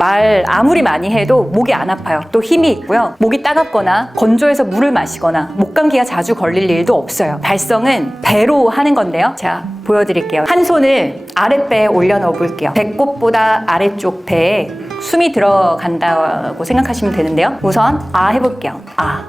말 아무리 많이 해도 목이 안 아파요. 또 힘이 있고요. 목이 따갑거나 건조해서 물을 마시거나 목 감기가 자주 걸릴 일도 없어요. 발성은 배로 하는 건데요. 제가 보여드릴게요. 한 손을 아랫배에 올려놓어 볼게요. 배꼽보다 아래쪽 배에 숨이 들어간다고 생각하시면 되는데요. 우선 아 해볼게요. 아.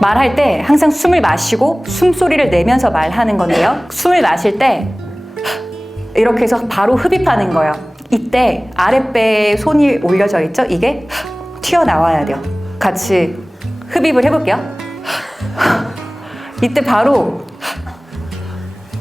말할 때 항상 숨을 마시고 숨소리를 내면서 말하는 건데요. 숨을 마실 때 이렇게 해서 바로 흡입하는 거예요. 이때 아랫배에 손이 올려져 있죠? 이게 튀어나와야 돼요. 같이 흡입을 해볼게요. 이때 바로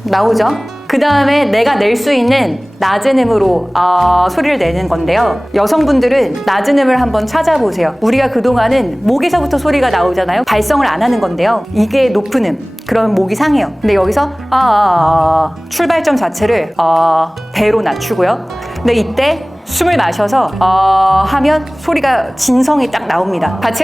나오죠? 그 다음에 내가 낼 수 있는 낮은 음으로 아, 소리를 내는 건데요. 여성분들은 낮은 음을 한번 찾아보세요. 우리가 그동안은 목에서부터 소리가 나오잖아요. 발성을 안 하는 건데요. 이게 높은 음. 그러면 목이 상해요. 근데 여기서 아, 아, 아, 출발점 자체를 아, 배로 낮추고요. 근데 이때 숨을 마셔서 어, 하면 소리가 진성이 딱 나옵니다. 같이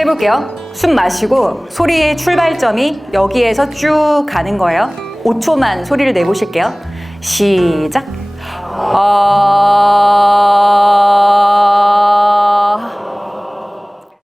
해볼게요. 숨 마시고 소리의 출발점이 여기에서 쭉 가는 거예요. 5초만 소리를 내보실게요. 시작. 아...